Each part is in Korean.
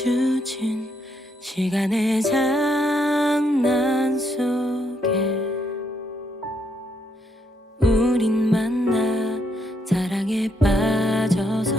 마주친 시간의 장난 속에 우린 만나 사랑에 빠져서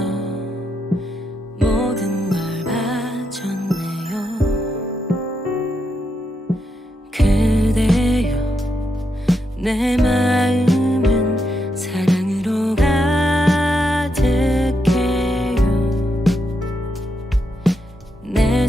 모든 걸 바쳤네요. 그대여 내마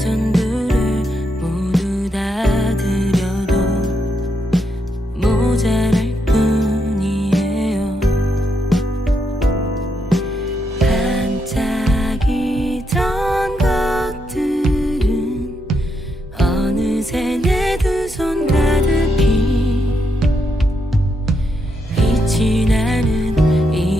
전에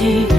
пути